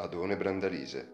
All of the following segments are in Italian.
Adone Brandalise.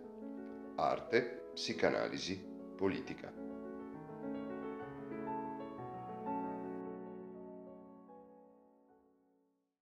Arte, psicanalisi, politica.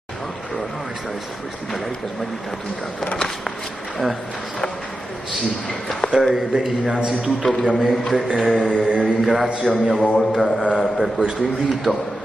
Altro, no, è stato questi magari che ha smagliato intanto. Eh, sì, eh, beh, innanzitutto ovviamente eh, ringrazio a mia volta eh, per questo invito.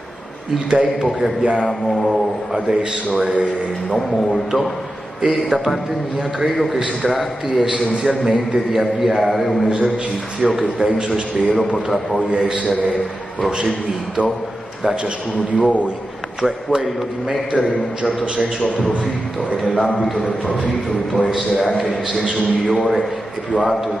Il tempo che abbiamo adesso è non molto e da parte mia credo che si tratti essenzialmente di avviare un esercizio che penso e spero potrà poi essere proseguito da ciascuno di voi, cioè quello di mettere in un certo senso a profitto e nell'ambito del profitto che può essere anche nel senso migliore e più alto il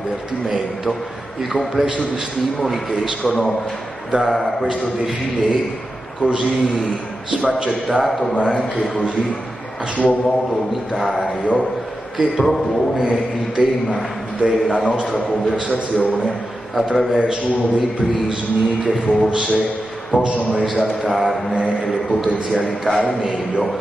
divertimento, il complesso di stimoli che escono da questo defilé così sfaccettato ma anche così a suo modo unitario che propone il tema della nostra conversazione attraverso uno dei prismi che forse possono esaltarne le potenzialità al meglio,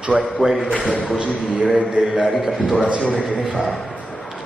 cioè quello per così dire della ricapitolazione che ne fa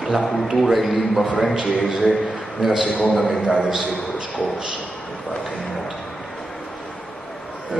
la cultura in lingua francese nella seconda metà del secolo scorso, in qualche modo.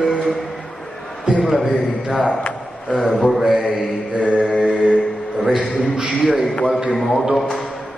Eh, per la verità eh, vorrei eh, riuscire in qualche modo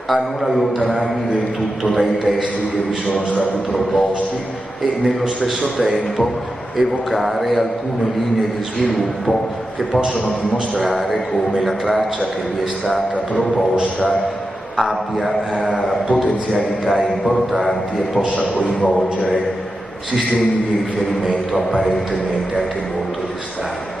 a non allontanarmi del tutto dai testi che mi sono stati proposti e nello stesso tempo evocare alcune linee di sviluppo che possono dimostrare come la traccia che vi è stata proposta abbia eh, potenzialità importanti e possa coinvolgere sistemi di riferimento apparentemente anche molto distanti.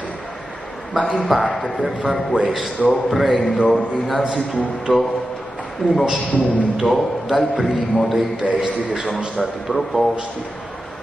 Ma in parte per far questo prendo innanzitutto uno spunto dal primo dei testi che sono stati proposti,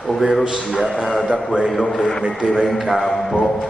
ovvero sia eh, da quello che metteva in campo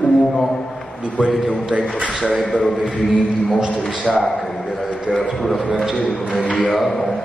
uno di quelli che un tempo si sarebbero definiti mostri sacri della letteratura francese come Lyon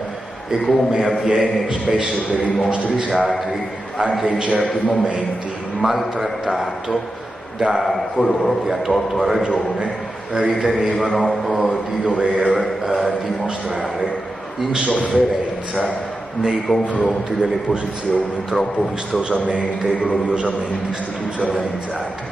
e come avviene spesso per i mostri sacri, anche in certi momenti maltrattato da coloro che a torto a ragione ritenevano oh, di dover eh, dimostrare insofferenza nei confronti delle posizioni troppo vistosamente e gloriosamente istituzionalizzate.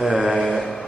Eh,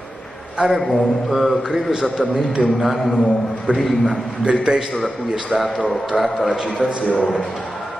Aragon, eh, credo esattamente un anno prima del testo da cui è stata tratta la citazione,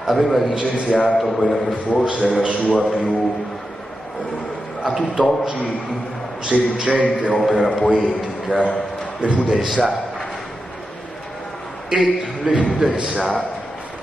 aveva licenziato quella che forse è la sua più eh, tutt'oggi seducente opera poetica, Le Fou del Sa. E Le Fou del Sa,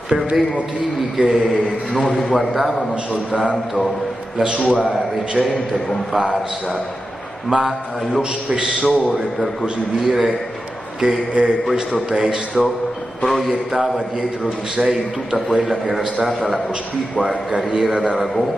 per dei motivi che non riguardavano soltanto la sua recente comparsa, ma eh, lo spessore, per così dire, che eh, questo testo proiettava dietro di sé in tutta quella che era stata la cospicua carriera d'Aragon,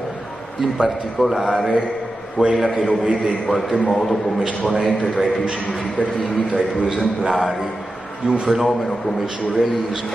in particolare quella che lo vede in qualche modo come esponente tra i più significativi, tra i più esemplari di un fenomeno come il surrealismo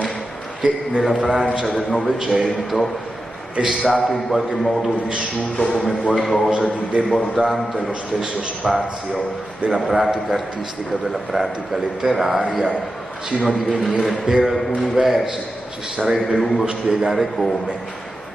che nella Francia del Novecento è stato in qualche modo vissuto come qualcosa di debordante lo stesso spazio della pratica artistica, della pratica letteraria, sino a divenire per alcuni versi, ci sarebbe lungo spiegare come,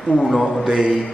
uno dei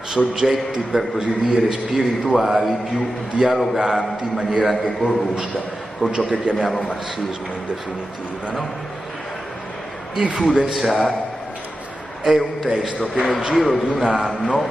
soggetti, per così dire, spirituali più dialoganti in maniera anche corrusca con ciò che chiamiamo marxismo in definitiva. No? Il Fu del Sa è un testo che nel giro di un anno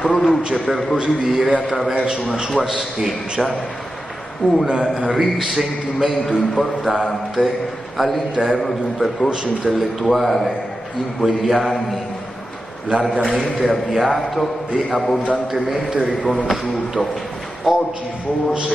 produce, per così dire, attraverso una sua scheggia, un risentimento importante all'interno di un percorso intellettuale in quegli anni largamente avviato e abbondantemente riconosciuto, oggi forse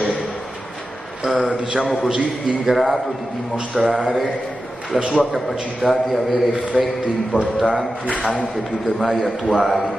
eh, diciamo così in grado di dimostrare la sua capacità di avere effetti importanti anche più che mai attuali,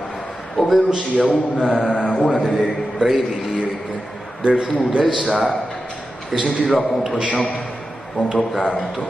ovvero sia una, una delle brevi liriche del Fu del Sa che si intitola Contre-Champ, controcanto,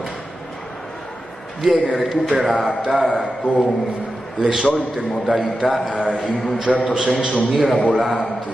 viene recuperata con le solite modalità eh, in un certo senso mirabolanti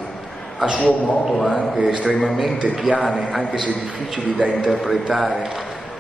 a suo modo anche estremamente piane, anche se difficili da interpretare,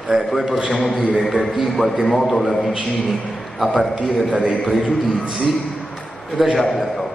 eh, come possiamo dire, per chi in qualche modo l'avvicini a partire da dei pregiudizi, da Jacques Lacan,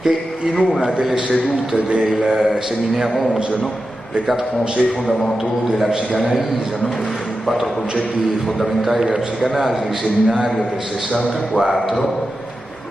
che in una delle sedute del Seminaire 11, no? les quatre conseils fondamentaux de la no? Quattro concetti fondamentali della psicanalisi, il seminario del 64,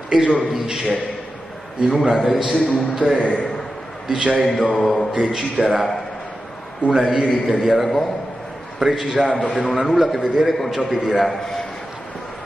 esordisce in una delle sedute dicendo che citerà una lirica di Aragon, precisando che non ha nulla a che vedere con ciò che dirà,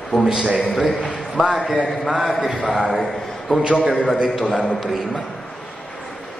come sempre, ma che ha a che fare con ciò che aveva detto l'anno prima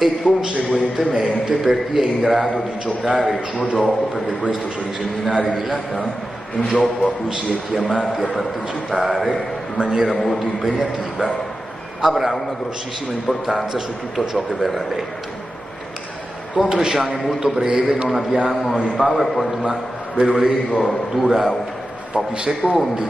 e conseguentemente per chi è in grado di giocare il suo gioco, perché questo sono i seminari di Lacan, un gioco a cui si è chiamati a partecipare in maniera molto impegnativa, avrà una grossissima importanza su tutto ciò che verrà detto. Contrescian è molto breve, non abbiamo il PowerPoint, ma ve lo leggo, dura pochi secondi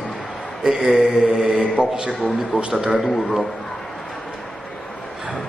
e, e pochi secondi costa tradurlo.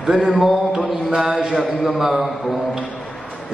Venez-moi, ton image arrive à ma rencontre,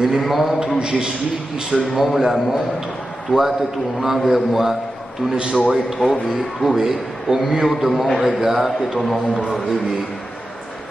et les montres où je suis qui seulement la montre, toi te tournant vers moi, tu ne saurais trouver, trouver au mur de mon regard que ton ombre rêvée.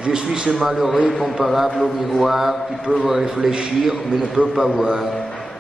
Je suis ce malheureux comparable au miroir qui peut réfléchir mais ne peut pas voir,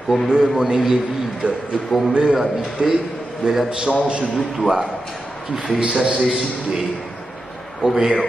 comme mon œil est vide et comme eux habité de l'absence de toi qui fait sa cécité. Ovvero,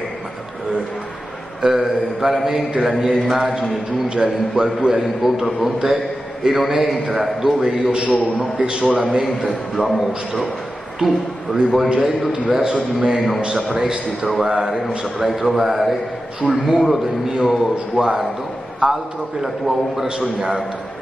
eh, veramente la mia immagine giunge all'incontro con te e non entra dove io sono che solamente lo mostro, tu rivolgendoti verso di me non sapresti trovare, non saprai trovare sul muro del mio sguardo altro che la tua ombra sognata.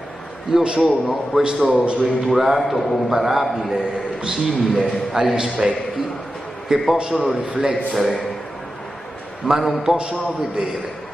Io sono questo sventurato comparabile, simile agli specchi, che possono riflettere ma non possono vedere.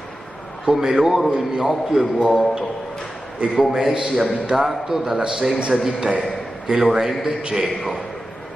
Come loro il mio occhio è vuoto e come essi abitato dall'assenza di te che lo rende cieco.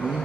Mm?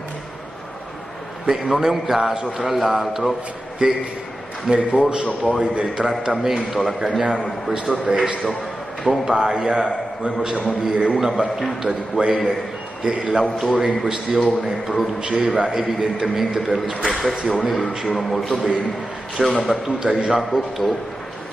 Beh, non è un caso, tra l'altro, che nel corso poi del trattamento lacaniano di questo testo compaia, come possiamo dire, una battuta di quelle che l'autore in questione produceva evidentemente per l'esportazione, le riuscivano molto bene. C'è una battuta di Jean Cocteau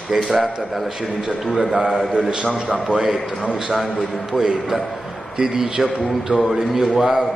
che è tratta dalla sceneggiatura da, de l'essence d'un poète, no? il sangue di un poeta, che dice appunto le miroir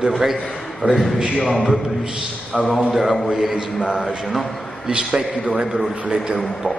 devraient réfléchir un peu plus avant de renvoyer les images, no? gli specchi dovrebbero riflettere un po'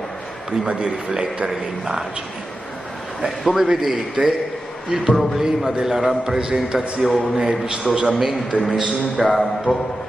prima di riflettere le immagini. Eh, come vedete il problema della rappresentazione è vistosamente messo in campo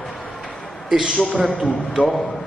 e soprattutto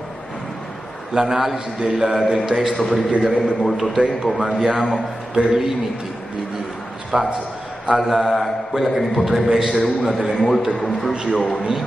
l'analisi del, del testo richiederebbe molto tempo, ma andiamo per limiti di, di spazio a quella che ne potrebbe essere una delle molte conclusioni,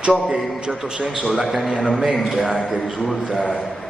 ciò che in un certo senso lacanianamente anche risulta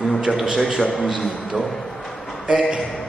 in un certo senso acquisito è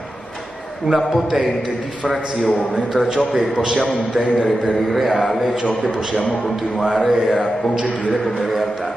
una potente diffrazione tra ciò che possiamo intendere per il reale e ciò che possiamo continuare a concepire come realtà.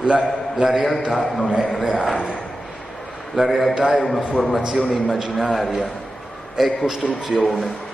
La, la realtà non è reale, la realtà è una formazione immaginaria, è costruzione.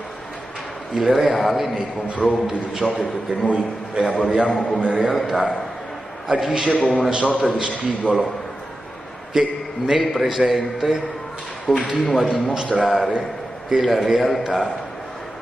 Il reale nei confronti di ciò che, che noi elaboriamo come realtà agisce come una sorta di spigolo che nel presente continua a dimostrare che la realtà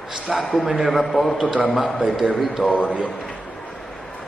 sta come nel rapporto tra mappa e territorio,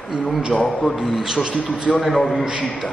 in un gioco di sostituzione non riuscita.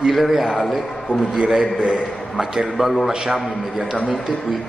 Il reale, come direbbe, ma che lo lasciamo immediatamente qui,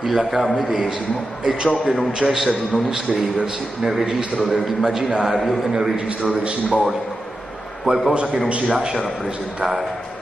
il Lacan medesimo, è ciò che non cessa di non iscriversi nel registro dell'immaginario e nel registro del simbolico, qualcosa che non si lascia rappresentare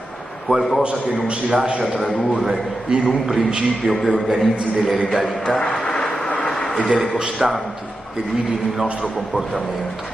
qualcosa che non si lascia tradurre in un principio che organizzi delle legalità e delle costanti che guidino il nostro comportamento.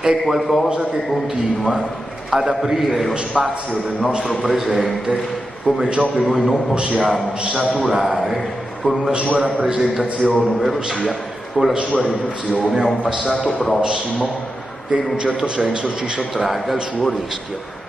È qualcosa che continua ad aprire lo spazio del nostro presente come ciò che noi non possiamo saturare con una sua rappresentazione, ovvero sia con la sua riduzione a un passato prossimo che in un certo senso ci sottragga al suo rischio.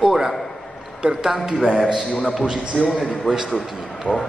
Ora, per tanti versi una posizione di questo tipo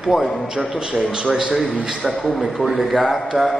può in un certo senso essere vista come collegata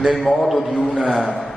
nel modo di una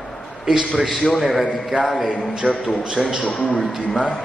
espressione radicale in un certo senso ultima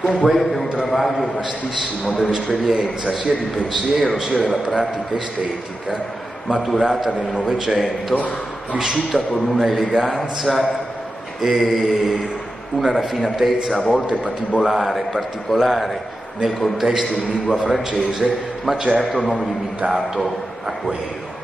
con quello che è un travaglio vastissimo dell'esperienza sia di pensiero sia della pratica estetica maturata nel Novecento, vissuta con una eleganza e una raffinatezza a volte patibolare, particolare nel contesto in lingua francese, ma certo non limitato a quello.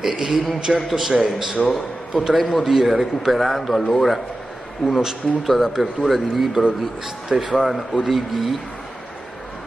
E in un certo senso potremmo dire, recuperando allora uno spunto ad apertura di libro di Stéphane Odegui,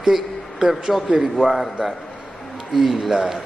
che per ciò che riguarda il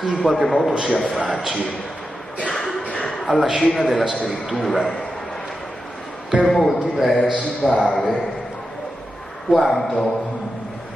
in qualche modo si affacci alla scena della scrittura. Per molti versi vale quanto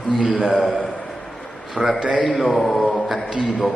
il fratello cattivo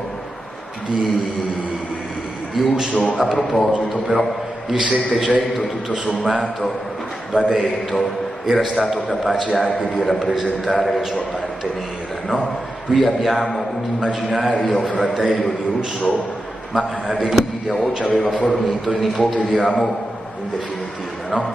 di, di Uso, a proposito però il Settecento tutto sommato va detto, era stato capace anche di rappresentare la sua parte nera. No? Qui abbiamo un immaginario fratello di Rousseau, ma Denis Diderot ci aveva fornito il nipote di Rameau, in definitiva, no?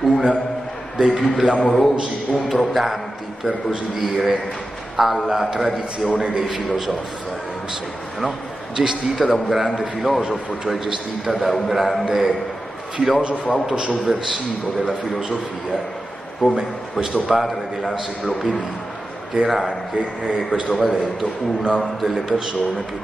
uno dei più clamorosi controcanti, per così dire, alla tradizione dei filosofi, insomma, no? gestita da un grande filosofo, cioè gestita da un grande filosofo autosovversivo della filosofia come questo padre dell'enciclopedia, che era anche, eh, questo va detto, una delle persone più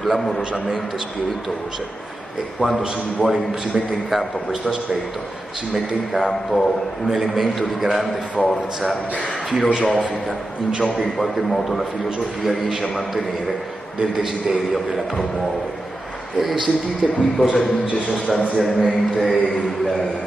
clamorosamente spiritose e quando si, vuole, si mette in campo questo aspetto si mette in campo un elemento di grande forza filosofica in ciò che in qualche modo la filosofia riesce a mantenere del desiderio che la promuove. E sentite qui cosa dice sostanzialmente il,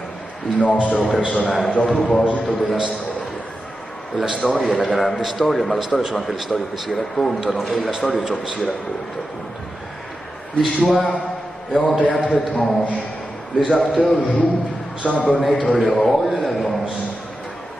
il nostro personaggio a proposito della storia. E la storia è la grande storia, ma la storia sono anche le storie che si raccontano e la storia è ciò che si racconta. L'histoire est un théâtre étrange. Les acteurs jouent sans connaître le rôle à l'avance.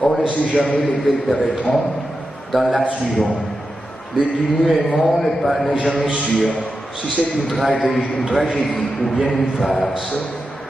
On ne sait jamais lesquels paraîtront dans l'acte suivant. Le dénouement n'est jamais sûr. Si c'est une tragédie ou bien une farce,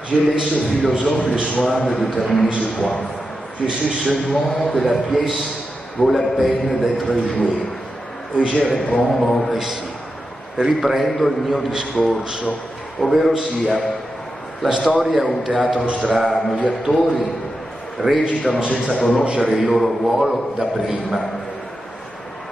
je laisse au philosophe le soin de déterminer ce point. Je sais seulement que la pièce vaut la peine d'être jouée e je réponds récit. Riprendo il mio discorso, ovvero sia, la storia è un teatro strano, gli attori recitano senza conoscere il loro ruolo da prima.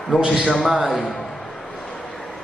Non si sa mai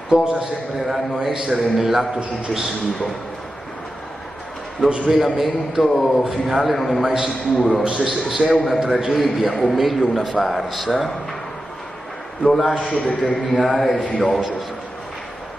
cosa sembreranno essere nell'atto successivo lo svelamento finale non è mai sicuro, se, se, è una tragedia o meglio una farsa, lo lascio determinare ai filosofi,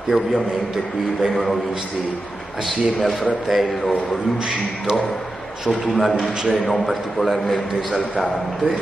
che ovviamente qui vengono visti assieme al fratello riuscito sotto una luce non particolarmente esaltante.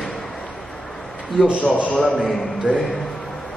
Io so solamente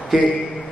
che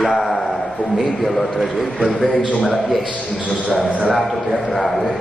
la commedia, la tragedia, insomma la pièce in sostanza, l'atto teatrale,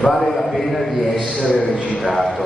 vale la pena di essere recitato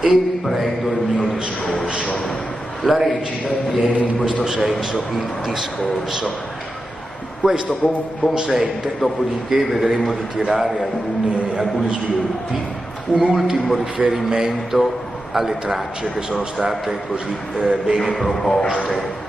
e riprendo il mio discorso. La recita avviene in questo senso il discorso. Questo consente, dopodiché vedremo di tirare alcuni, alcuni sviluppi, un ultimo riferimento alle tracce che sono state così eh, bene proposte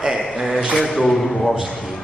è eh, certo Dubrovsky,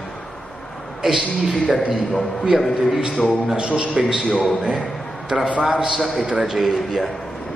è significativo. Qui avete visto una sospensione tra farsa e tragedia.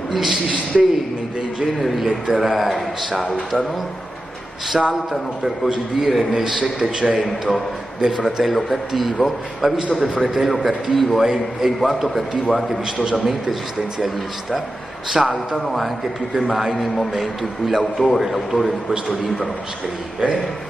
I sistemi dei generi letterari saltano, saltano per così dire nel Settecento del fratello cattivo, ma visto che il fratello cattivo è in, è in quanto cattivo anche vistosamente esistenzialista, saltano anche più che mai nel momento in cui l'autore, l'autore di questo libro scrive,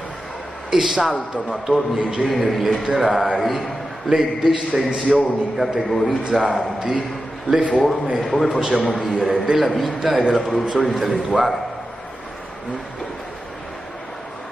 e saltano attorno ai generi letterari le distinzioni categorizzanti, le forme, come possiamo dire, della vita e della produzione intellettuale.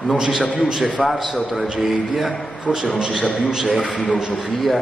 non si sa più se è farsa o tragedia, forse non si sa più se è filosofia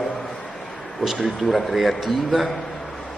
o scrittura creativa,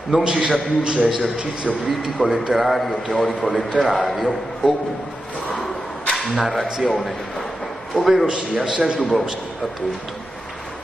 non si sa più se esercizio critico letterario, teorico letterario o narrazione, ovvero sia Serge Dubrovsky appunto,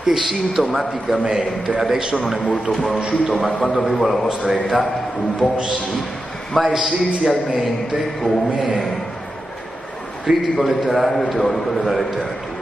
che sintomaticamente, adesso non è molto conosciuto, ma quando avevo la vostra età un po' sì, ma essenzialmente come critico letterario e teorico della letteratura.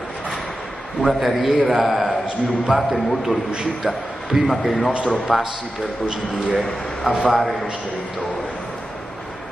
Una carriera sviluppata e molto riuscita prima che il nostro passi, per così dire, a fare lo scrittore.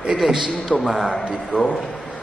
Ed è sintomatico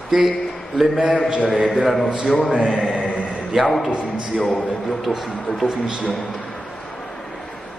che l'emergere della nozione di autofinzione, di autofinzione,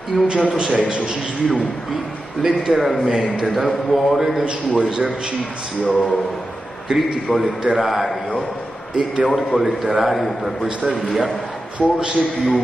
in un certo senso si sviluppi letteralmente dal cuore del suo esercizio critico letterario e teorico letterario per questa via, forse più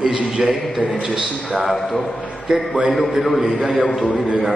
esigente e necessitato che è quello che lo lega agli autori del.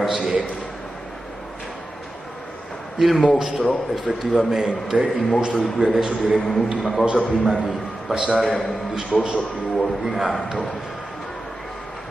Il mostro, effettivamente, il mostro di cui adesso diremo un'ultima cosa prima di passare a un discorso più ordinato,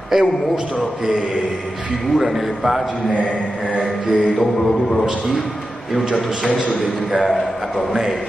è un mostro che figura nelle pagine eh, che Don Dubrovsky in un certo senso dedica a Corneille,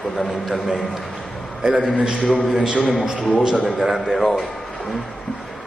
fondamentalmente. È la dimensione mostruosa del grande eroe.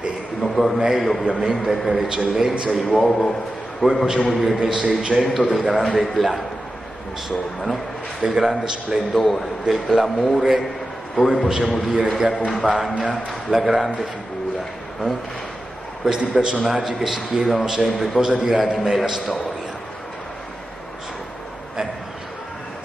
E Don Corneille ovviamente è per eccellenza il luogo, come possiamo dire, del Seicento del grande eclat, insomma, no? del grande splendore, del clamore, come possiamo dire, che accompagna la grande figura. No? Questi personaggi che si chiedono sempre cosa dirà di me la storia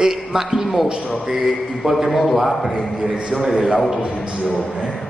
E, ma il mostro che in qualche modo apre in direzione dell'autofinzione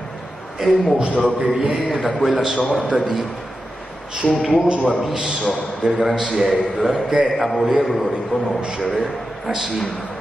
è un mostro che viene da quella sorta di sontuoso abisso del Gran Siècle che a volerlo riconoscere Racine.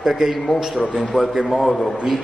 Perché il mostro che in qualche modo qui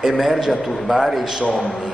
emerge a turbare i sogni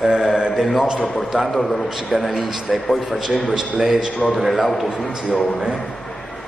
eh, del nostro portandolo dallo psicanalista e poi facendo esplodere l'autofinzione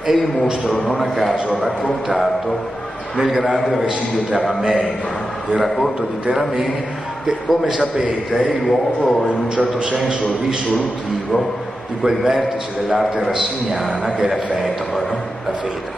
è il mostro non a caso raccontato nel grande residio Teramene, il racconto di Teramene che come sapete è il luogo in un certo senso risolutivo di quel vertice dell'arte rassiniana che è la fetra, no? la fedra.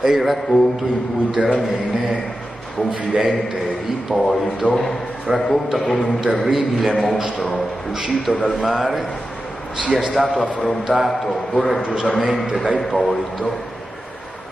È il racconto in cui Teramene, confidente di Ippolito, racconta come un terribile mostro uscito dal mare sia stato affrontato coraggiosamente da Ippolito,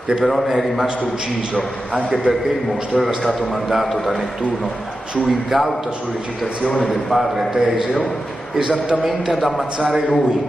che però ne è rimasto ucciso, anche perché il mostro era stato mandato da Nettuno su incauta sollecitazione del padre Teseo, esattamente ad ammazzare lui,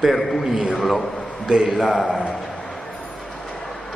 per punirlo del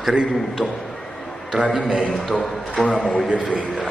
creduto tradimento con la moglie Fedra.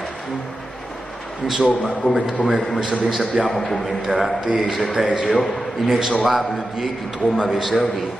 Insomma, come, come, come ben sappiamo, commenterà Tese, Teseo, inexorabile Dio che trop m'avait servi,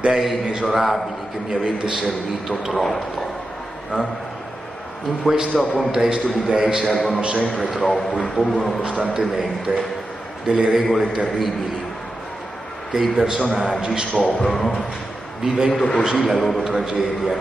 dei inesorabili che mi avete servito troppo. Eh? In questo contesto gli dei servono sempre troppo, impongono costantemente delle regole terribili che i personaggi scoprono vivendo così la loro tragedia,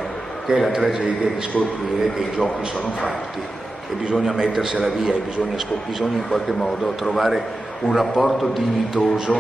che è la tragedia di scoprire che i giochi sono fatti e bisogna mettersela via e bisogna, bisogna in qualche modo trovare un rapporto dignitoso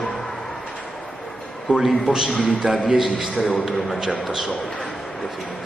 con l'impossibilità di esistere oltre una certa soglia definitiva.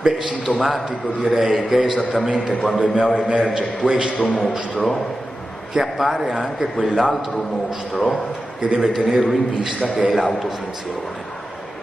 Beh, sintomatico direi che è esattamente quando emerge questo mostro che appare anche quell'altro mostro che deve tenerlo in vista che è l'autofinzione.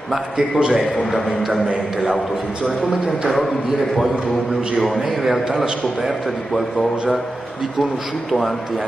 Ma che cos'è fondamentalmente l'autofinzione? Come tenterò di dire poi in conclusione, è in realtà la scoperta di qualcosa di conosciuto anche,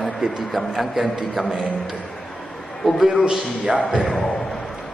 anticamente, ovvero sia però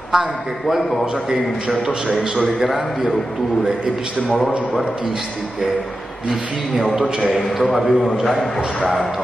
anche qualcosa che in un certo senso le grandi rotture epistemologico-artistiche di fine Ottocento avevano già impostato.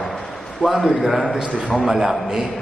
Quando il grande Stéphane Mallarmé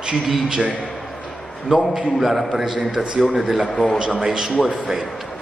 ci dice non più la rappresentazione della cosa, ma il suo effetto.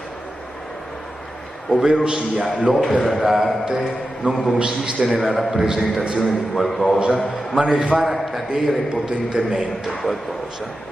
Ovvero sia, l'opera d'arte non consiste nella rappresentazione di qualcosa, ma nel far accadere potentemente qualcosa.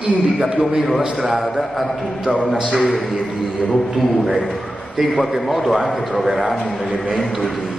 indica più o meno la strada a tutta una serie di rotture che in qualche modo anche troveranno un elemento di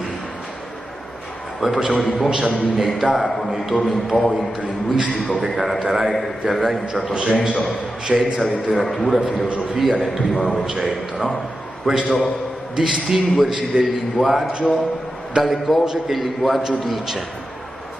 poi possiamo di consanguineità con il turning point linguistico che caratterizzerà in un certo senso scienza, letteratura, filosofia nel primo Novecento. No? Questo distinguersi del linguaggio dalle cose che il linguaggio dice.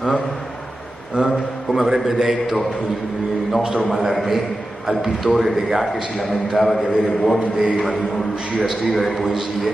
Eh? Eh? Come avrebbe detto il nostro Mallarmé al pittore Degas che si lamentava di avere buone idee ma di non riuscire a scrivere poesie,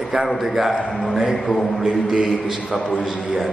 e caro Degas, non è con le idee che si fa poesia,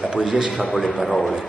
la poesia si fa con le parole,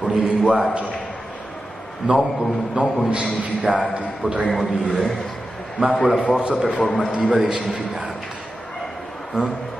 con il linguaggio, non con, non con i significati, potremmo dire, ma con la forza performativa dei significati. Eh?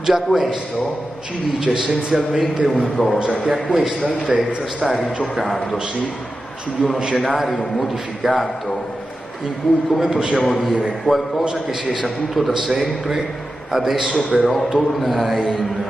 Già questo ci dice essenzialmente una cosa, che a questa altezza sta rigiocandosi su di uno scenario modificato in cui, come possiamo dire, qualcosa che si è saputo da sempre adesso però torna in,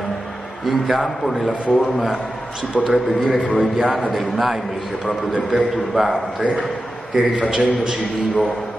in campo nella forma, si potrebbe dire, freudiana dell'Unheimlich, proprio del perturbante, che rifacendosi vivo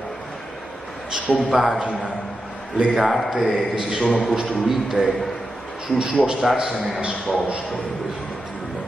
scompagina le carte che si sono costruite sul suo starsene nascosto, in definitiva,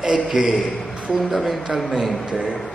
è che fondamentalmente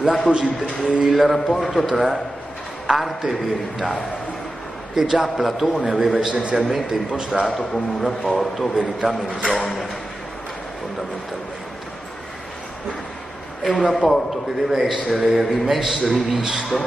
il rapporto tra arte e verità, che già Platone aveva essenzialmente impostato come un rapporto verità-menzogna, fondamentalmente. È un rapporto che deve essere rimesso, rivisto,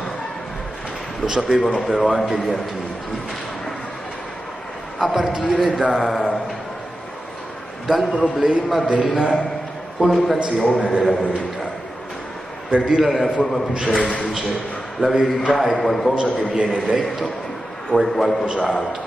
lo sapevano però anche gli antichi, a partire da, dal problema della collocazione della verità. Per dirla nella forma più semplice, la verità è qualcosa che viene detto o è qualcos'altro?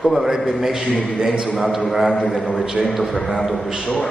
Come avrebbe messo in evidenza un altro grande del Novecento, Fernando Pessoa,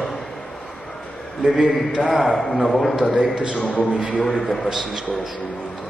le verità una volta dette sono come i fiori che appassiscono subito.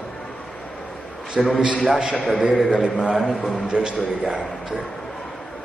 Se non li si lascia cadere dalle mani con un gesto elegante,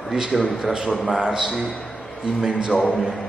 rischiano di trasformarsi in menzogne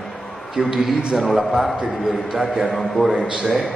che utilizzano la parte di verità che hanno ancora in sé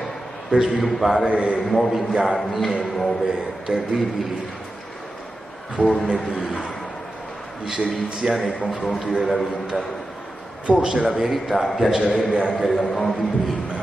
per sviluppare nuovi inganni e nuove terribili forme di, di sevizia nei confronti della vita. Forse la verità, piacerebbe anche alla non di prima,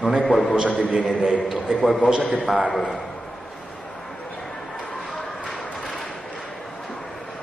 non è qualcosa che viene detto, è qualcosa che parla.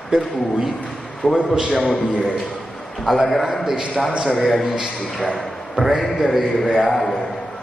Per cui, come possiamo dire, alla grande istanza realistica, prendere il reale,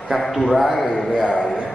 catturare il reale,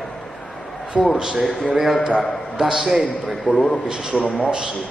forse in realtà da sempre coloro che si sono mossi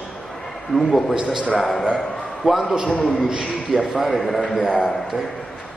lungo questa strada, quando sono riusciti a fare grande arte,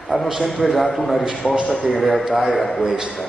hanno sempre dato una risposta che in realtà era questa.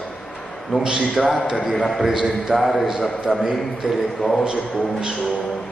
Non si tratta di rappresentare esattamente le cose come sono,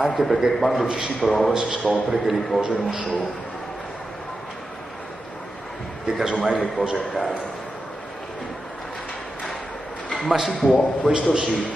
anche perché quando ci si prova si scopre che le cose non sono, che casomai le cose accadono. Ma si può, questo sì,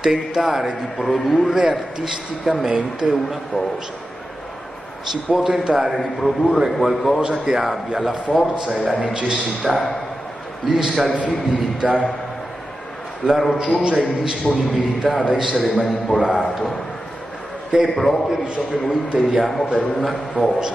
tentare di produrre artisticamente una cosa. Si può tentare di produrre qualcosa che abbia la forza e la necessità, l'inscalfibilità, la rocciosa indisponibilità ad essere manipolato che è propria di ciò che noi intendiamo per una cosa,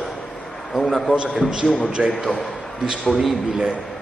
una cosa che non sia un oggetto disponibile,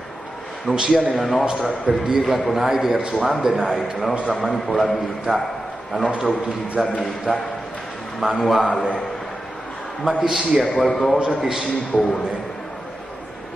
non sia nella nostra, per dirla con Heidegger su Andenheit, la nostra manipolabilità, la nostra utilizzabilità manuale, ma che sia qualcosa che si impone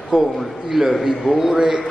con il rigore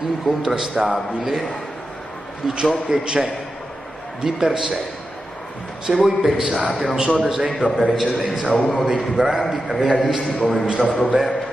incontrastabile di ciò che c'è di per sé. Se voi pensate, non so ad esempio per eccellenza, uno dei più grandi realisti come Gustave Flaubert,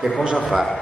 che cosa fa?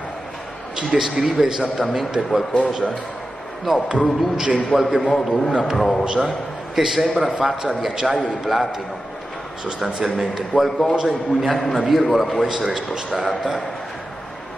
Ci descrive esattamente qualcosa? No, produce in qualche modo una prosa che sembra faccia di acciaio e di platino, sostanzialmente, qualcosa in cui neanche una virgola può essere spostata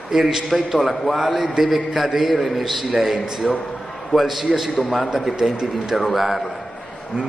e rispetto alla quale deve cadere nel silenzio qualsiasi domanda che tenti di interrogarla. Mm?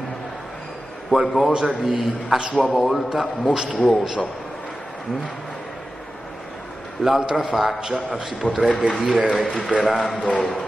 qualcosa di a sua volta mostruoso. Mm? L'altra faccia, si potrebbe dire recuperando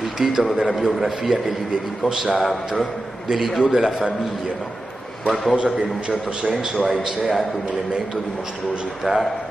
il titolo della biografia che gli dedicò Sartre, dell'idiot della famiglia, no? qualcosa che in un certo senso ha in sé anche un elemento di mostruosità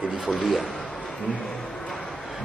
e di follia.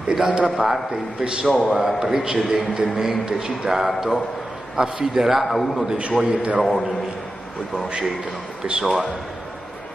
E d'altra parte il Pessoa, precedentemente citato, affiderà a uno dei suoi eteronimi, voi conoscete, no? Pessoa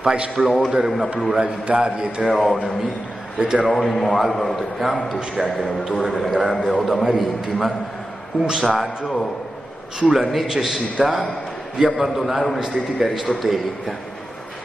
fa esplodere una pluralità di eteronimi, l'eteronimo Alvaro de Campus, che è anche l'autore della grande Oda Marittima, un saggio sulla necessità di abbandonare un'estetica aristotelica,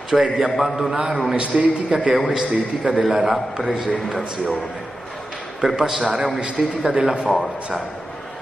cioè di abbandonare un'estetica che è un'estetica della rappresentazione, per passare a un'estetica della forza,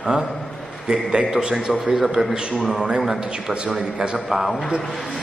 eh? che detto senza offesa per nessuno non è un'anticipazione di Casa Pound,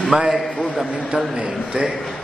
ma è fondamentalmente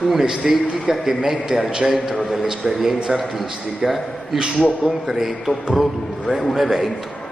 un'estetica che mette al centro dell'esperienza artistica il suo concreto produrre un evento.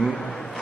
Mm?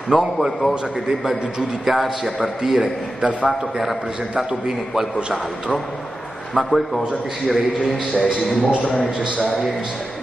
non qualcosa che debba giudicarsi a partire dal fatto che ha rappresentato bene qualcos'altro, ma qualcosa che si regge in sé, si dimostra necessaria in sé.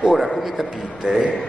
Ora, come capite,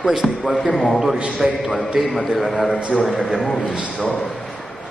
questo in qualche modo rispetto al tema della narrazione che abbiamo visto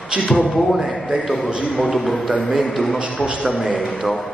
ci propone, detto così molto brutalmente, uno spostamento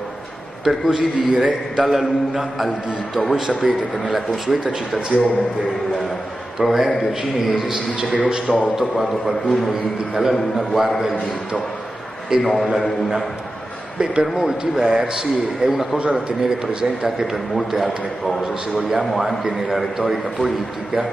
per così dire, dalla luna al dito. Voi sapete che nella consueta citazione del proverbio cinese si dice che lo stolto, quando qualcuno indica la luna, guarda il dito e non la luna. Beh, per molti versi è una cosa da tenere presente anche per molte altre cose, se vogliamo anche nella retorica politica,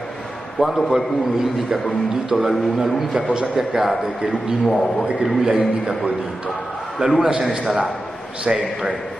quando qualcuno indica con un dito la luna, l'unica cosa che accade che lui, di nuovo è che lui la indica col dito. La luna se ne sta là, sempre,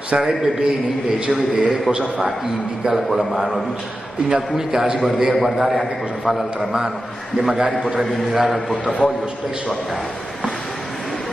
Sarebbe bene invece vedere cosa fa indica con la mano, in alcuni casi guardare anche cosa fa l'altra mano, che magari potrebbe mirare al portafoglio, spesso accade.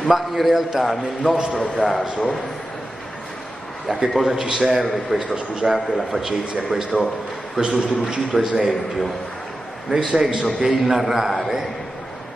Ma in realtà nel nostro caso, a che cosa ci serve questo, scusate la facezia, questo, questo strucito esempio? Nel senso che il narrare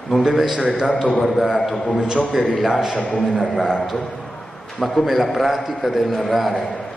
non deve essere tanto guardato come ciò che rilascia come narrato, ma come la pratica del narrare,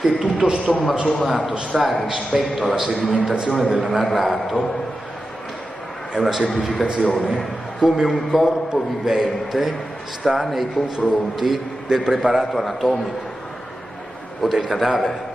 che tutto sommato sta rispetto alla sedimentazione del narrato, è una semplificazione, come un corpo vivente sta nei confronti del preparato anatomico o del cadavere.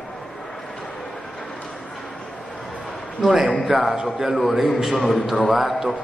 Non è un caso che allora io mi sono ritrovato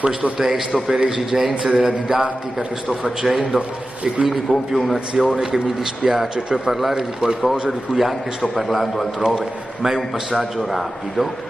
questo testo per esigenze della didattica che sto facendo e quindi compio un'azione che mi dispiace, cioè parlare di qualcosa di cui anche sto parlando altrove, ma è un passaggio rapido.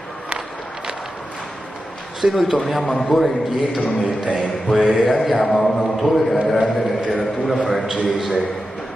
Se noi torniamo ancora indietro nel tempo e andiamo a un autore della grande letteratura francese,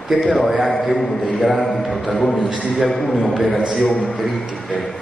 che però è anche uno dei grandi protagonisti di alcune operazioni critiche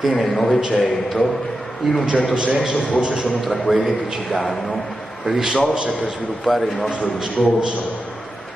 che nel Novecento in un certo senso forse sono tra quelle che ci danno risorse per sviluppare il nostro discorso.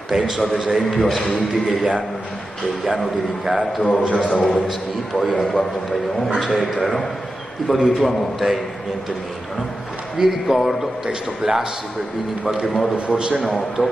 Penso ad esempio a scritti che gli hanno, che gli hanno dedicato Giastavovensky, poi alla tua compagnon, eccetera, no? Tipo addirittura Montaigne, niente meno. No? Vi ricordo, testo classico e quindi in qualche modo forse noto,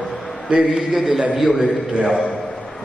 le righe della Violetteur,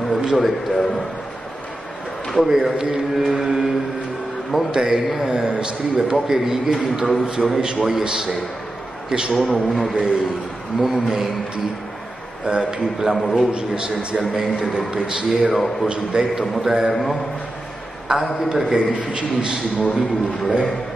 la Violetteur, no? ovvero il Montaigne eh, scrive poche righe di introduzione ai suoi essay, che sono uno dei monumenti eh, più clamorosi essenzialmente del pensiero cosiddetto moderno, anche perché è difficilissimo ridurle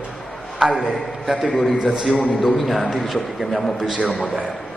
alle categorizzazioni dominanti di ciò che chiamiamo pensiero moderno.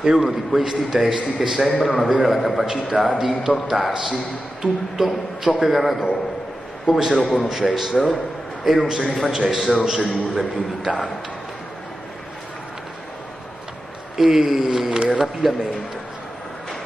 È uno di questi testi che sembrano avere la capacità di intortarsi tutto ciò che verrà dopo come se lo conoscessero e non se ne facessero sedurre più di tanto. Et rapidamente,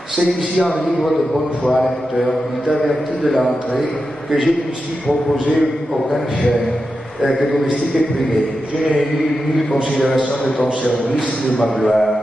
celui-ci un livre de bonne foi lecteur, il averti de l'entrée que je ne me suis proposé aucune chaîne, euh, que domestique et privé. Je n'ai eu nulle considération de ton service, de ma gloire.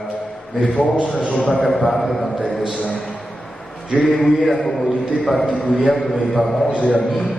Mes forces ne sont pas capables d'un tel dessein. J'ai dévoué la commodité particulière de mes parents et amis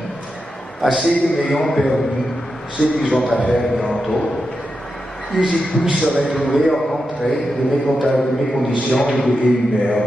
assez que m'ayant permis ce qu'ils ont à faire bientôt, ils y puissent se retrouver contraire de mes, de conditions et humeur,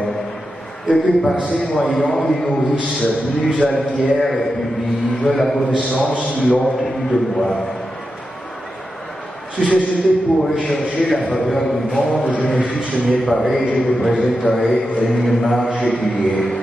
et que par ces moyens ils nourrissent plus entière et plus vive la connaissance qu'ils ont eue de moi. Si c'était pour rechercher la faveur du monde, je me fiche mieux pareil, je me présenterai une marche étudiée.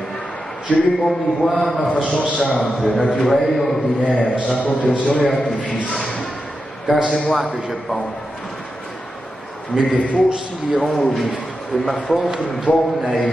Je qu'on y voir ma façon simple, naturelle, ordinaire, sans contention et artifice. Car c'est moi que je pense. Mes défauts s'iront au vif, et ma force une forme naïve,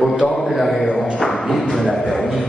autant que la révérence publique me l'a permis.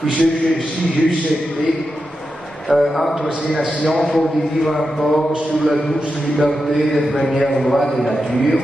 Puisque si j'eusse été euh, entre ces nations pour vivre encore sous la douce liberté des premières lois de nature,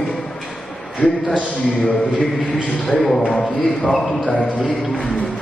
je t'assure que je me fusse très volontiers, prendre tout entier, tout nu.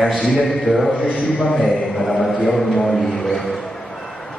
Ainsi, lecteur, je suis moi-même à la matière de mon livre.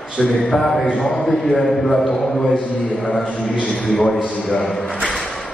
Ce n'est pas raison que tu aies pu à ton loisir à un sujet si frivole et si grand.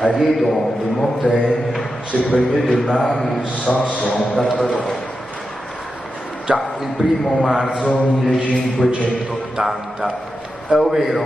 Allez donc de Montaigne, ce premier de mars 1580. Già, il primo marzo 1580, eh, ovvero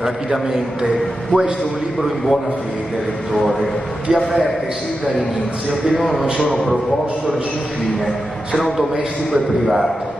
rapidamente, questo è un libro in buona fede, lettore, ti avverte sin dall'inizio che non sono proposto nessun fine, se non domestico e privato.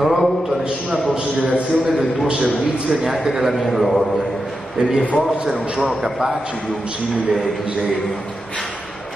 Non ho avuto nessuna considerazione del tuo servizio e neanche della mia gloria. Le mie forze non sono capaci di un simile disegno.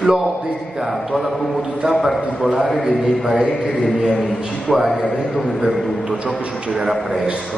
L'ho dedicato alla comodità particolare dei miei parenti e dei miei amici, i quali, avendomi perduto ciò che succederà presto,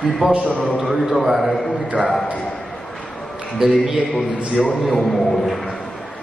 vi possono ritrovare alcuni tratti delle mie condizioni o umori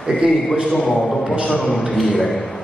e che in questo modo possono nutrire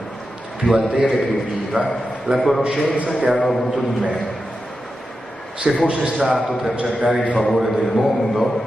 più altera e più viva la conoscenza che hanno avuto di me. Se fosse stato per cercare il favore del mondo,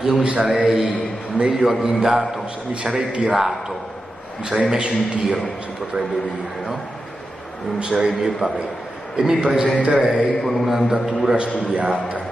io mi sarei meglio agghindato, mi sarei tirato, mi sarei messo in tiro, si potrebbe dire, no? Non mi sarei mieux paré e mi presenterei con un'andatura studiata.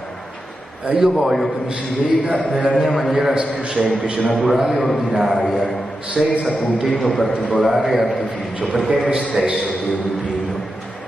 Eh, io voglio che mi si veda nella mia maniera più semplice, naturale e ordinaria, senza contegno particolare e artificio, perché è me stesso che io dipingo.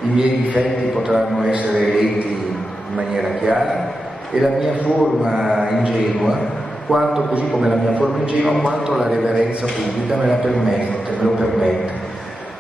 I miei difetti potranno essere letti in maniera chiara e la mia forma ingenua, quanto, così come la mia forma ingenua, quanto la reverenza pubblica me la permette, me lo permette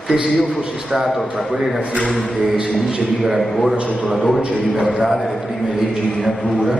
che se io fossi stato tra quelle nazioni che si dice vivere ancora sotto la dolce libertà delle prime leggi di natura,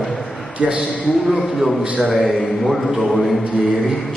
ti assicuro che io mi sarei molto volentieri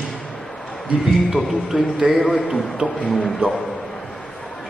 dipinto tutto intero e tutto nudo.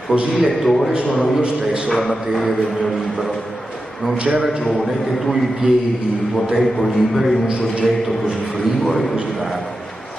Così lettore sono io stesso la materia del mio libro. Non c'è ragione che tu impieghi il tuo tempo libero in un soggetto così frivolo e così vago.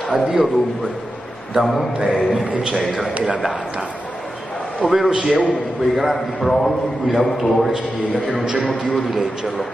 Addio dunque da Montaigne, eccetera, e la data ovvero sia uno di quei grandi prologhi in cui l'autore spiega che non c'è motivo di leggerlo,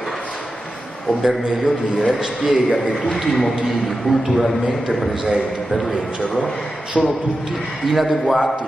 o per meglio dire, spiega che tutti i motivi culturalmente presenti per leggerlo sono tutti inadeguati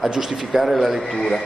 a giustificare la lettura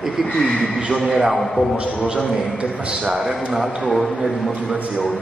e che quindi bisognerà un po' mostruosamente passare ad un altro ordine di motivazioni.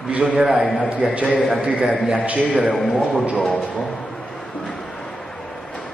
Bisognerà in altri, altri termini accedere a un nuovo gioco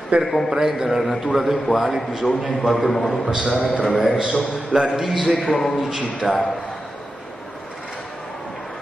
per comprendere la natura del quale bisogna in qualche modo passare attraverso la diseconomicità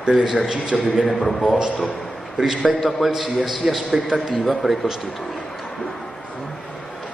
dell'esercizio che viene proposto rispetto a qualsiasi aspettativa precostituita.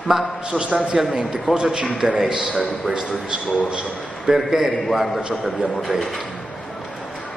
Ma sostanzialmente cosa ci interessa di questo discorso? Perché riguarda ciò che abbiamo detto?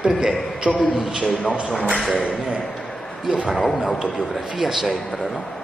Perché ciò che dice il nostro Montaigne è io farò un'autobiografia sempre, no?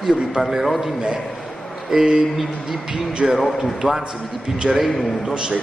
Io vi parlerò di me e mi dipingerò tutto, anzi mi dipingerei nudo se,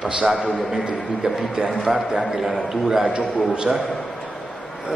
passaggio ovviamente di cui capite in parte anche la natura giocosa,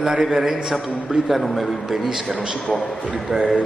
la reverenza pubblica non me lo impedisca, non si può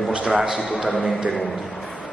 mostrarsi totalmente nudi.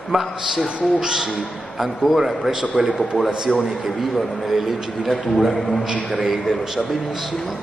Ma se fossi ancora presso quelle popolazioni che vivono nelle leggi di natura, non ci crede, lo sa benissimo,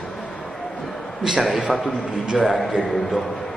mi sarei fatto dipingere anche nudo.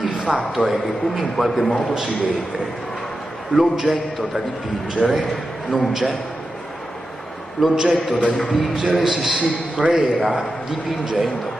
Il fatto è che come in qualche modo si vede, l'oggetto da dipingere non c'è. L'oggetto da dipingere si, si creerà dipingendo.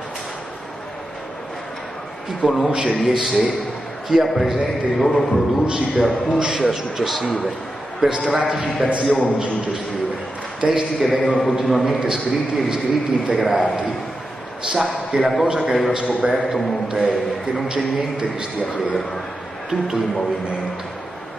Chi conosce di sé chi ha presente il loro prodursi per push successive, per stratificazioni successive, testi che vengono continuamente scritti e riscritti, integrati, sa che la cosa che aveva scoperto Montaigne, che non c'è niente che stia fermo, tutto in movimento,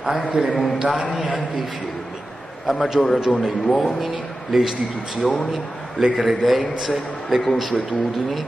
anche le montagne, anche i fiumi, a maggior ragione gli uomini, le istituzioni, le credenze, le consuetudini,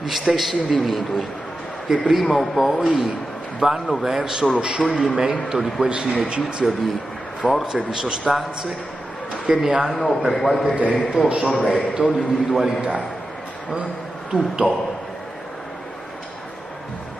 gli stessi individui, che prima o poi vanno verso lo scioglimento di quel sinecizio di forze e di sostanze che mi hanno per qualche tempo sorretto l'individualità. Eh? Tutto.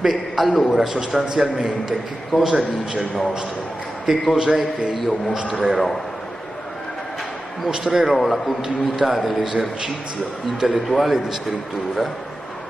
Beh, allora sostanzialmente che cosa dice il nostro? Che cos'è che io mostrerò? Mostrerò la continuità dell'esercizio intellettuale di scrittura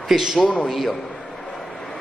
che sono io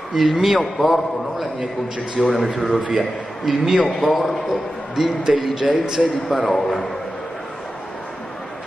il mio corpo, non la mia concezione, la mia filosofia, il mio corpo di intelligenza e di parola,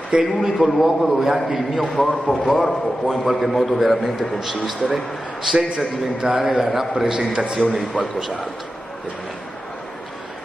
che è l'unico luogo dove anche il mio corpo corpo può in qualche modo veramente consistere senza diventare la rappresentazione di qualcos'altro.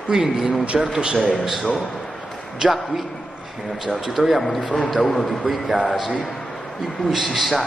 Quindi in un certo senso già qui ci troviamo di fronte a uno di quei casi in cui si sa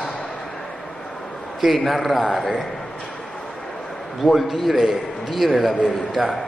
che narrare vuol dire dire la verità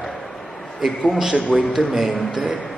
e conseguentemente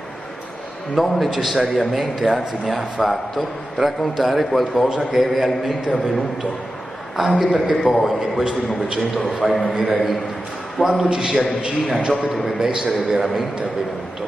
non necessariamente, anzi mi ha fatto, raccontare qualcosa che è realmente avvenuto. Anche perché poi, e questo il Novecento lo fa in maniera ricca, quando ci si avvicina a ciò che dovrebbe essere veramente avvenuto,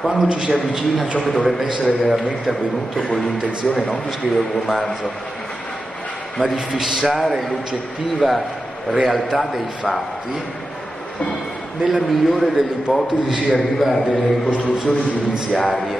quando ci si avvicina a ciò che dovrebbe essere veramente avvenuto con l'intenzione non di scrivere un romanzo, ma di fissare l'oggettiva realtà dei fatti, nella migliore delle ipotesi si arriva a delle ricostruzioni giudiziarie,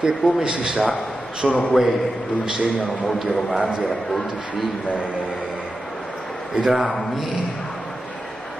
che come si sa sono quelle, lo insegnano molti romanzi, racconti, film e, e drammi,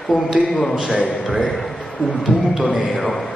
contengono sempre un punto nero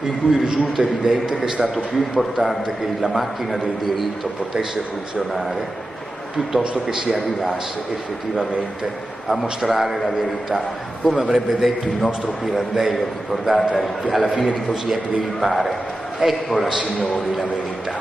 in cui risulta evidente che è stato più importante che la macchina del diritto potesse funzionare piuttosto che si arrivasse effettivamente a mostrare la verità, come avrebbe detto il nostro Pirandello, ricordate, alla fine di così è mi pare, eccola signori la verità,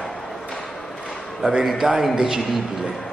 la verità è indecidibile,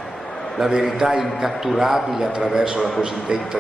la verità è incatturabile attraverso la cosiddetta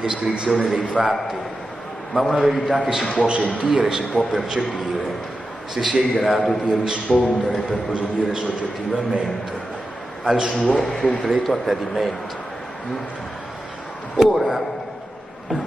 descrizione dei fatti, ma una verità che si può sentire, si può percepire se si è in grado di rispondere, per così dire, soggettivamente al suo concreto accadimento. Ora,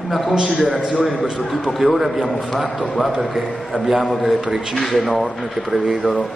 una considerazione di questo tipo che ora abbiamo fatto qua perché abbiamo delle precise norme che prevedono,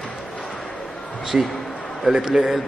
sì,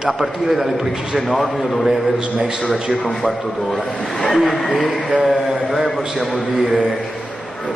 a partire dalle precise norme io dovrei aver smesso da circa un quarto d'ora, quindi eh, noi possiamo dire eh,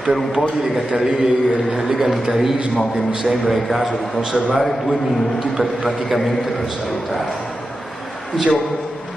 per un po' di legalitarismo che mi sembra il caso di conservare due minuti per, praticamente per salutare. Dicevo,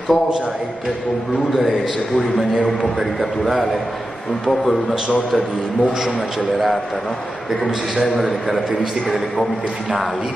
cosa, e per concludere, seppur in maniera un po' caricaturale, un po' con una sorta di motion accelerata, no? che come si serve delle caratteristiche delle comiche finali,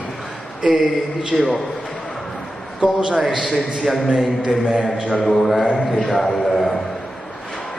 e dicevo, cosa essenzialmente emerge allora anche dal,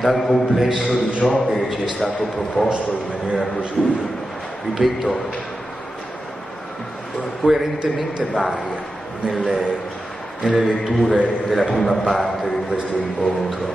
dal complesso di ciò che ci è stato proposto in maniera così, ripeto, coerentemente varia nelle, nelle letture della prima parte di questo incontro?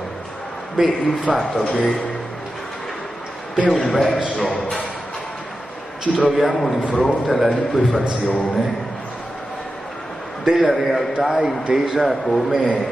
Beh, il fatto che per un verso ci troviamo di fronte alla liquefazione della realtà intesa come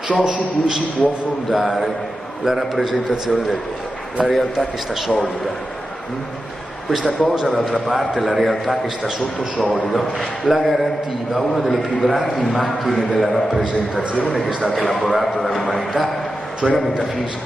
ciò su cui si può fondare la rappresentazione del vero, la realtà che sta solida. Questa cosa, d'altra parte, la realtà che sta sotto solido, la garantiva una delle più grandi macchine della rappresentazione che è stata elaborata dall'umanità, cioè la metafisica.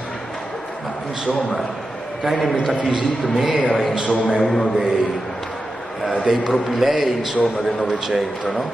Ma insomma, Keine Metaphysik mehr, insomma, è uno dei, eh, dei propilei insomma, del Novecento, no?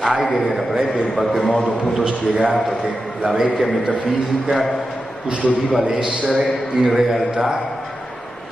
Heidegger avrebbe in qualche modo appunto spiegato che la vecchia metafisica custodiva l'essere in realtà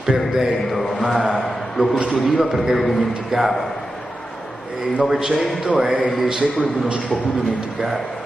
perdendolo, ma lo custodiva perché lo dimenticava. E il Novecento è il secolo in cui non si può più dimenticare.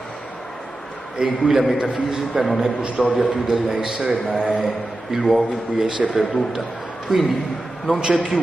e in cui la metafisica non è custodia più dell'essere, ma è il luogo in cui essa è perduta. Quindi non c'è più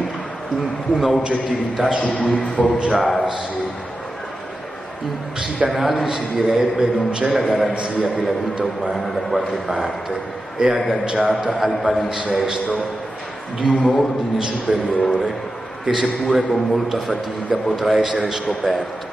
un, una su cui poggiarsi. In psicanalisi si direbbe non c'è la garanzia che la vita umana da qualche parte è agganciata al palinsesto di un ordine superiore che seppure con molta fatica potrà essere scoperto.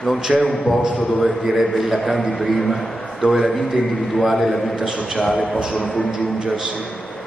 Non c'è un posto dove, direbbe il Lacan di prima, dove la vita individuale e la vita sociale possono congiungersi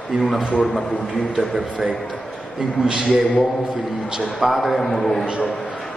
in una forma compiuta e perfetta, in cui si è uomo felice, padre amoroso,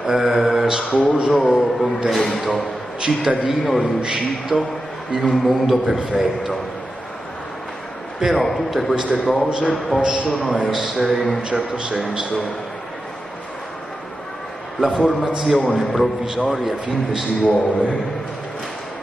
eh, sposo contento, cittadino riuscito in un mondo perfetto. Però tutte queste cose possono essere in un certo senso la formazione provvisoria finché si vuole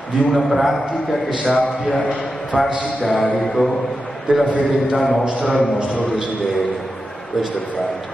di una pratica che sappia farsi carico della fedeltà nostra al nostro desiderio. Questo è il fatto.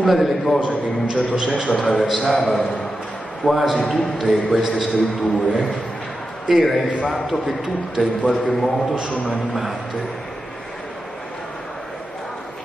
Una delle cose che in un certo senso attraversavano quasi tutte queste scritture era il fatto che tutte in qualche modo sono animate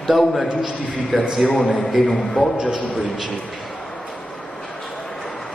da una giustificazione che non poggia su principi,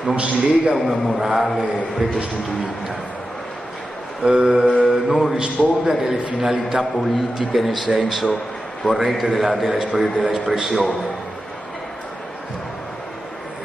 non si lega a una morale precostituita, eh, non risponde a delle finalità politiche nel senso corrente della, della, della espressione,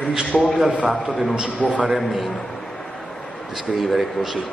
risponde al fatto che non si può fare a meno scrivere così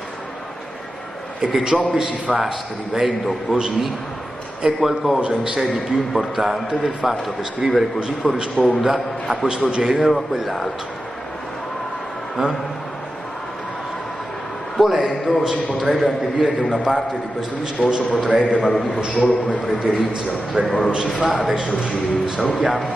e che ciò che si fa scrivendo così è qualcosa in sé di più importante del fatto che scrivere così corrisponda a questo genere o a quell'altro. Eh? Volendo si potrebbe anche dire che una parte di questo discorso potrebbe, ma lo dico solo come preterizio, cioè non lo si fa, adesso ci salutiamo,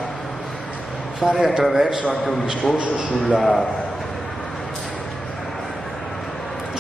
fare attraverso anche un discorso sulla,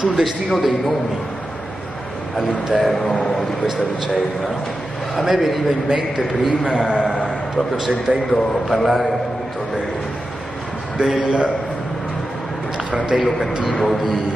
sul destino dei nomi all'interno di questa vicenda. A me veniva in mente prima, proprio sentendo parlare appunto del, del fratello cattivo di,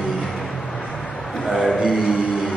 eh, di,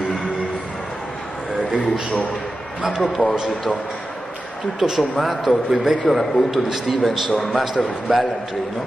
eh, di Rousseau, ma a proposito, tutto sommato quel vecchio racconto di Stevenson, Master of Ballantry, no?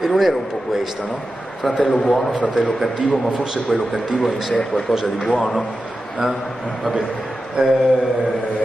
E non era un po' questo, no? Fratello buono, fratello cattivo, ma forse quello cattivo in sé è qualcosa di buono. Eh? Eh,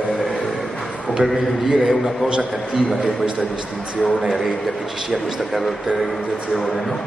o per meglio dire è una cosa cattiva che questa distinzione renda, che ci sia questa caratterizzazione. No?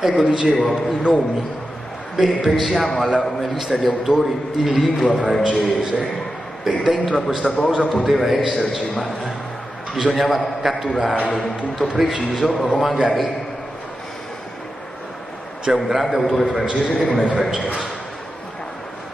Ecco, dicevo, i nomi, beh, pensiamo a una lista di autori in lingua francese, beh, dentro a questa cosa poteva esserci, ma bisognava catturarlo in un punto preciso, Romain Gary c'è un grande autore francese che non è francese,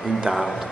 intanto,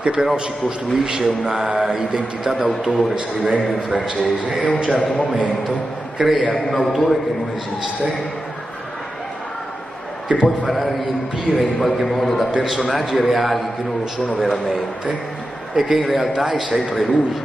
che però si costruisce una identità d'autore scrivendo in francese e a un certo momento crea un autore che non esiste, che poi farà riempire in qualche modo da personaggi reali che non lo sono veramente e che in realtà è sempre lui,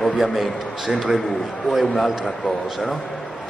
ovviamente, sempre lui, o è un'altra cosa, no?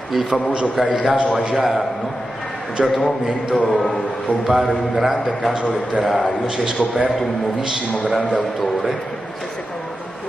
Il famoso il caso Ajar, no? A un certo momento compare un grande caso letterario, si è scoperto un nuovissimo grande autore,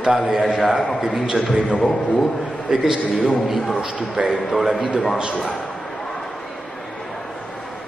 tale Ajarno, che vince il premio Goncourt e che scrive un libro stupendo, La vie devant soi,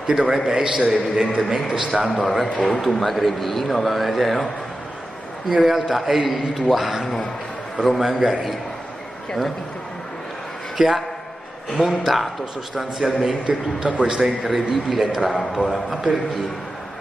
che dovrebbe essere evidentemente, stando al racconto, un magrebino, no? in realtà è il lituano Romain Gary, eh? che ha montato sostanzialmente tutta questa incredibile trappola. Ma per chi?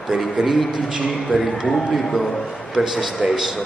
Per i critici, per il pubblico, per se stesso.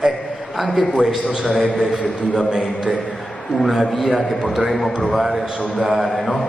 Eh, anche questo sarebbe effettivamente una via che potremmo provare a soldare, no?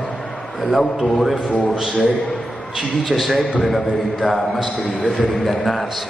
L'autore forse ci dice sempre la verità, ma scrive per ingannarsi.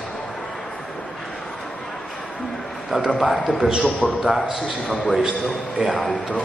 D'altra parte per sopportarsi si fa questo e altro.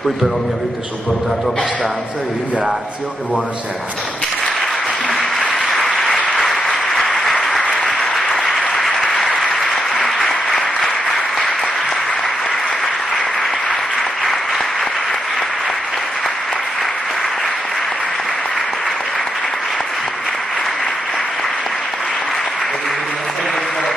Poi però mi avete sopportato abbastanza, vi ringrazio e buona serata.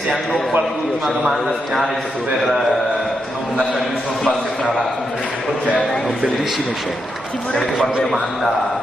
sì, anche qualche ultima domanda finale giusto per eh, non lasciare nessuno spazio per la conferenza di concerti. Bellissime scelte. Se avete qualche domanda,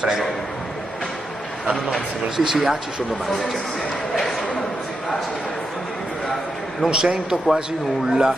prego. Ah, no, no, sì, sì, ah, ci sono domande. Certo. Non sento quasi nulla.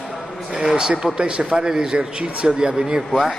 Eh, se potesse fare l'esercizio di venire qua,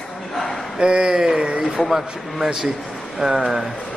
eh, il formaggio, sì. Eh,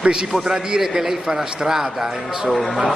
Beh, si potrà dire che lei farà strada, insomma.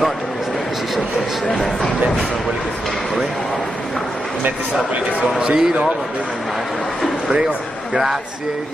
No, che si sentisse. Sono quelli che sono. Come? Metti sono quelli che sono. Sì, no, va bene, immagino. Prego, grazie.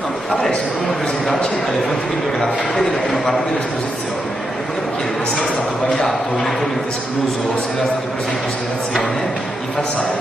No, adesso come presentarci alle fonti bibliografiche della prima parte dell'esposizione. Volevo chiedere se era stato vagliato o eventualmente escluso o se era stato preso in considerazione Farsali.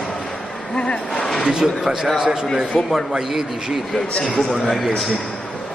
Dice Farsali nel senso del Fomo al Noyer di Gide. Sì, Fomo al Noyer, sì.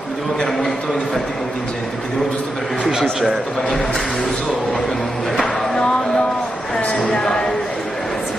Vedevo che era molto in effetti contingente, chiedevo giusto per verificare sì, sì, certo. stato bagnato escluso o proprio non No, no, eh,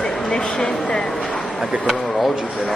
le, le, scelte... Anche cronologiche, no?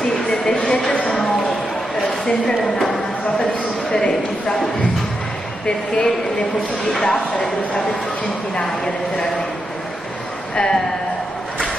Sì, le, scelte sono eh, sempre una, sorta di sofferenza perché le possibilità sarebbero state centinaia letteralmente. Eh,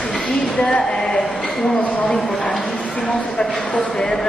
il GID è uno snodo importantissimo soprattutto per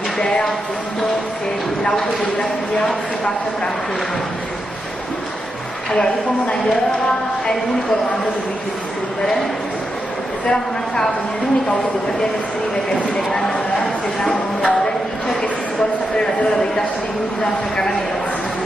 l'idea appunto che l'autobiografia si faccia tramite le voci. Allora, il Comunaier è l'unico romanzo che lui di scrivere, però non a caso nell'unica autobiografia che scrive che è Telegram non muore, dice che si vuole sapere la vera verità su di lui bisogna cercare nei romanzi.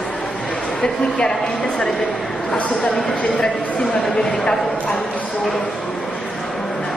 Per cui chiaramente sarebbe assolutamente centratissimo e avrebbe meritato a lui solo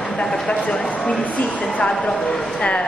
interpretazione, quindi sì, senz'altro eh,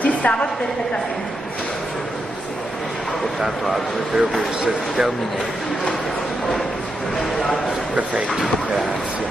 ci stava perfettamente. Tanto altro, credo che termine. Perfetto, grazie.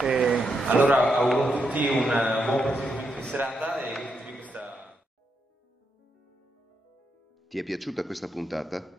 E... Allora auguro a tutti un buon proseguimento di serata e questa... Ti è piaciuta questa puntata?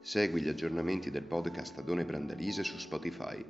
Segui gli aggiornamenti del podcast Adone Brandalise su Spotify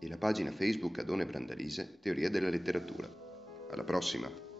e la pagina Facebook Adone Brandalise Teoria della letteratura. Alla prossima!